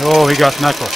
Oh, he got knuckle.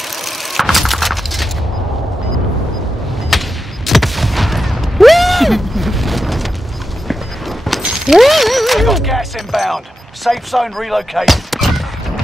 We've got gas inbound. Safe zone relocated.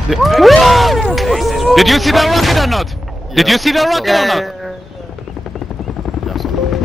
Did you see that rocket or not? Did you see that rocket or not? Yeah.